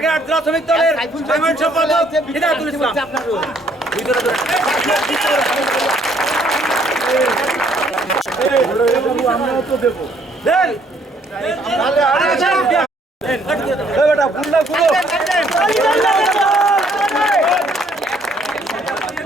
বাগেরহাট জেলা শ্রমিক দলের সাধারণ সম্পাদক হিদায়তুল ইসলাম দেন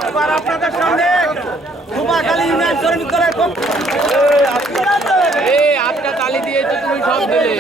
এবার আপনাদের সামনে ধুমাখালী ইউনিয়ন শ্রমিক দলের পক্ষ তালি দিয়েছ তুমি সব দিলে।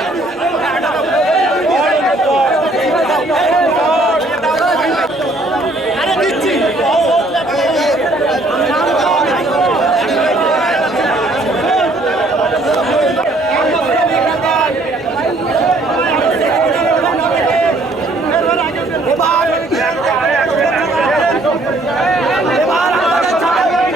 no, no, no.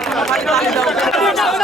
তালি দাও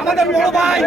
আমাদের বড় ভাই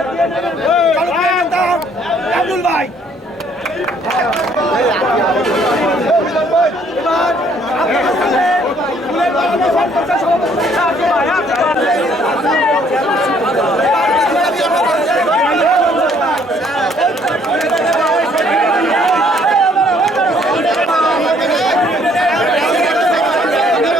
আব্দুল ভাই। এবার আপনাদের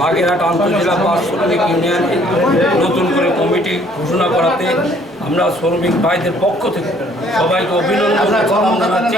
বাগেরহাট আন্তজেলা বাস শ্রমিক ইউনিয়নে নতুন করে কমিটি ঘোষণা করাতে আমরা শ্রমিক ভাইদের পক্ষ থেকে সবাইকে অভিনন্দন জানাচ্ছি।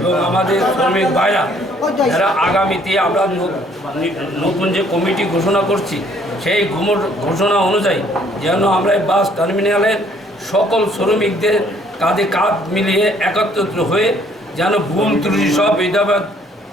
এবং আমাদের শ্রমিক ভাইরা, যারা আগামীতে আমরা নতুন যে কমিটি ঘোষণা করছি, সেই ঘোষণা অনুযায়ী যেন আমরা বাস টার্মিনালের সকল শ্রমিকদের কাঁধে কাঁধ মিলিয়ে একত্রিত হয়ে যেন ভুল ত্রুটি সব বিধাবাদ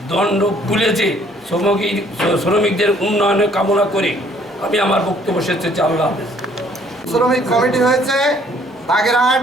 দণ্ড খুলেছে শ্রমিক শ্রমিকদের উন্নয়নে কামনা করে আমি আমার বক্তব্য শেষ করছি। আল্লাহ শ্রমিক কমিটি হয়েছে বাগেরহাট,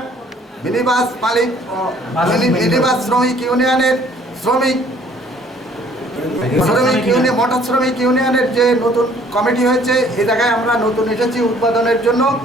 মিনিবাস মালিক মিনি- মিনিবাস শ্রমিক ইউনিয়নের শ্রমিক। শ্রমিক ইউনিয়ন মোটর শ্রমিক ইউনিয়নের যে নতুন কমিটি হয়েছে এই জায়গায় আমরা নতুন এসেছি উৎপাদনের জন্য।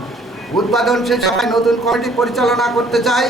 উৎপাদন শেষে নতুন কমিটি পরিচালনা করতে চাই।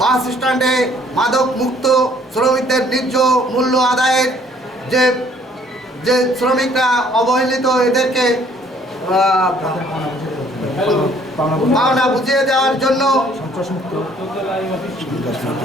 বাস স্ট্যান্ডে মাদক মুক্ত শ্রমিকদের ন্যায্য মূল্য আদায়ের যে যে শ্রমিকরা অবহেলিত এদেরকে পাওনা বুঝিয়ে দেওয়ার জন্য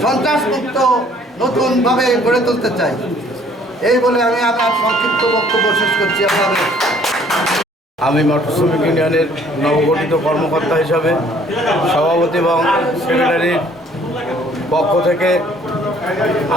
সন্ত্রাসমুক্ত। নতুনভাবে গড়ে তুলতে চাই। এই বলে আমি আমার সংক্ষিপ্ত বক্তব্য শেষ করছি আপনাদের। আমি মোটর শ্রমিক ইউনিয়নের নবগঠিত কর্মকর্তা হিসাবে সভাপতি এবং সেক্রেটারির পক্ষ থেকে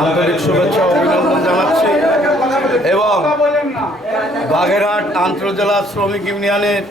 আন্তরিক শুভেচ্ছা অভিনন্দন জানাচ্ছি। এবং বাগেরহাট আন্তর্জেলা শ্রমিক ইউনিয়নের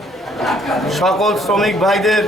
সকল শ্রমিক ভাইদের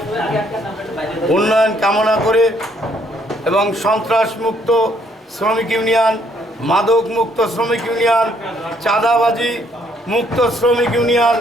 উন্নয়ন কামনা করে এবং সন্ত্রাস মুক্ত শ্রমিক ইউনিয়ন মাদক মুক্ত শ্রমিক ইউনিয়ন, চাঁদাবাজি মুক্ত শ্রমিক ইউনিয়ন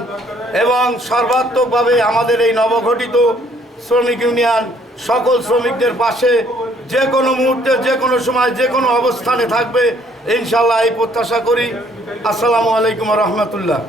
এবং সর্বাত্মকভাবে আমাদের এই নবগঠিত শ্রমিক ইউনিয়ন সকল শ্রমিকদের পাশে যে কোনো মুহূর্তে, যে কোনো সময়, যে কোনো অবস্থানে থাকবে ইনশাল্লাহ এই প্রত্যাশা করি। আসসালামু আলাইকুম রহমতুল্লাহ।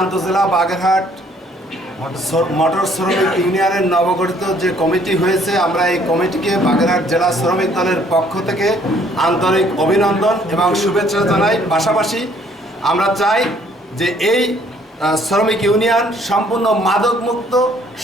আন্তজেলা বাগেরহাট মোটর- শ্রমিক ইউনিয়নের নবগঠিত যে কমিটি হয়েছে, আমরা এই কমিটিকে বাগেরহাট জেলা শ্রমিক দলের পক্ষ থেকে আন্তরিক অভিনন্দন এবং শুভেচ্ছা জানাই। পাশাপাশি আমরা চাই যে এই শ্রমিক ইউনিয়ন সম্পূর্ণ মাদক মুক্ত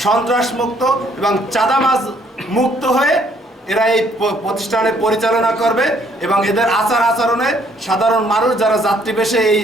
সন্ত্রাস মুক্ত এবং চাঁদাবাজ মুক্ত হয়ে এরা এই প্রতিষ্ঠানে পরিচালনা করবে এবং এদের আচার আচরণে সাধারণ মানুষ যারা যাত্রী বেশে এই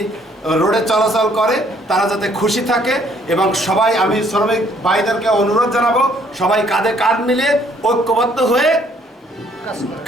রোডে চলাচল করে, তারা যাতে খুশি থাকে এবং সবাই, আমি শ্রমিক ভাইদেরকে অনুরোধ জানাব, সবাই কাঁধে কাঁধ মিলিয়ে ঐক্যবদ্ধ হয়ে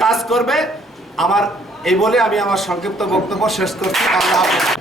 কাজ করবে। আমার এই বলে আমি আমার সংক্ষিপ্ত বক্তব্য শেষ করছি।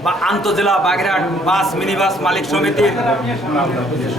বা আন্তজেলা বাগেরহাট বাস, মিনিবাস মালিক সমিতির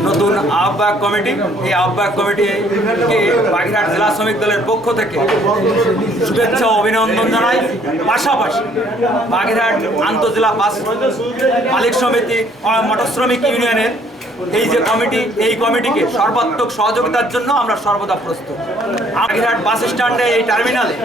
নতুন আহ্বায়ক কমিটি। এই আহ্বায়ক কমিটিকে বাগেরহাট জেলা শ্রমিক দলের পক্ষ থেকে শুভেচ্ছা অভিনন্দন জানাই। পাশাপাশি বাগেরহাট আন্তজেলা বাস মালিক সমিতি মোটর শ্রমিক ইউনিয়নের এই যে কমিটি, এই কমিটিকে সর্বাত্মক সহযোগিতার জন্য আমরা সর্বদা প্রস্তুত। বাগেরহাট বাস স্ট্যান্ডে এই টার্মিনালে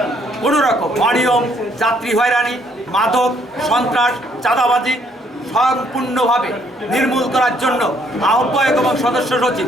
কোনো রকম অনিয়ম, যাত্রী হয়রানি, মাদক, সন্ত্রাস, চাঁদাবাজি সম্পূর্ণভাবে নির্মূল করার জন্য আহ্বায়ক এবং সদস্য সচিব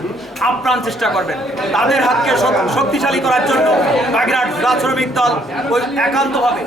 আপ্রাণ চেষ্টা করবেন। তাদের হাতকে শক্তিশালী করার জন্য বাগেরহাট জেলা শ্রমিক দল ওই একান্তভাবে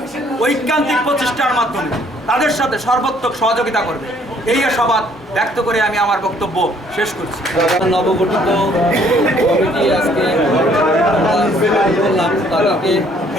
ঐকান্তিক প্রচেষ্টার মাধ্যমে তাদের সাথে সর্বাত্মক সহযোগিতা করবে। এই আশাবাদ ব্যক্ত করে আমি আমার বক্তব্য শেষ করছি। নবগঠিত কমিটি আজকে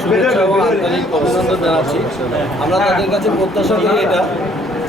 শুভেচ্ছা এবং আন্তরিক অভিনন্দন জানাচ্ছি। আমরা তাদের কাছে প্রত্যাশা করি এটা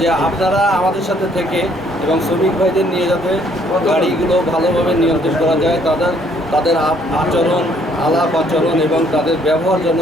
যে আপনারা আমাদের সাথে থেকে এবং শ্রমিক ভাইদের নিয়ে যাতে গাড়িগুলো ভালোভাবে নিয়ন্ত্রণ করা যায় তাদের তাদের আচরণ আলাপ আচরণ এবং তাদের ব্যবহার যেন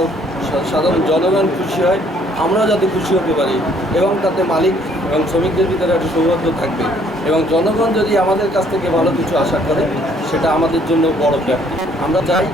সাধারণ জনগণ খুশি হয় আমরা যাতে খুশি হতে পারি এবং তাতে মালিক এবং শ্রমিকদের ভিতরে একটা সৌহার্দ্য থাকবে এবং জনগণ যদি আমাদের কাছ থেকে ভালো কিছু আশা করে সেটা আমাদের জন্য বড় প্রাপ্তি আমরা চাই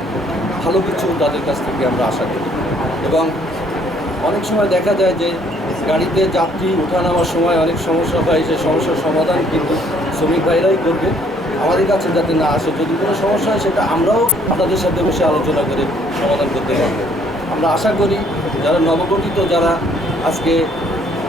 ভালো কিছু তাদের কাছ থেকে আমরা আশা করি। এবং অনেক সময় দেখা যায় যে গাড়িতে যাত্রী ওঠানামার সময় অনেক সমস্যা হয়, সেই সমস্যার সমাধান কিন্তু শ্রমিক ভাইরাই করবে। আমাদের কাছে যাতে না আসে, যদি কোনো সমস্যা হয় সেটা আমরাও আপনাদের সাথে বসে আলোচনা করে সমাধান করতে পারব। আমরা আশা করি যারা নবগঠিত, যারা আজকে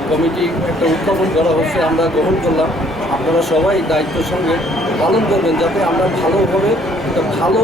কমিটি একটা উত্থাপন করা হচ্ছে, আমরা গ্রহণ করলাম। আপনারা সবাই দায়িত্বের সঙ্গে পালন করবেন, যাতে আমরা ভালোভাবে একটা ভালো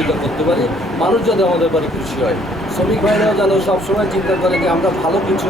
সহযোগিতা করতে পারি। মানুষ যাতে আমাদের বাড়ি খুশি হয়। শ্রমিক ভাইরাও যেন সবসময় চিন্তা করে যে আমরা ভালো কিছু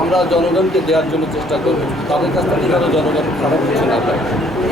আমরা জনগণকে দেওয়ার জন্য চেষ্টা করব। তাদের কাছ থেকে যেন জনগণ খারাপ কিছু না পায়।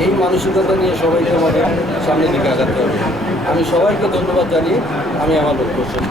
এই মানসিকতা নিয়ে সবাইকে আমাদের সামনে দিকে আগাতে হবে। আমি সবাইকে ধন্যবাদ জানিয়ে আমি আমার লক্ষ্য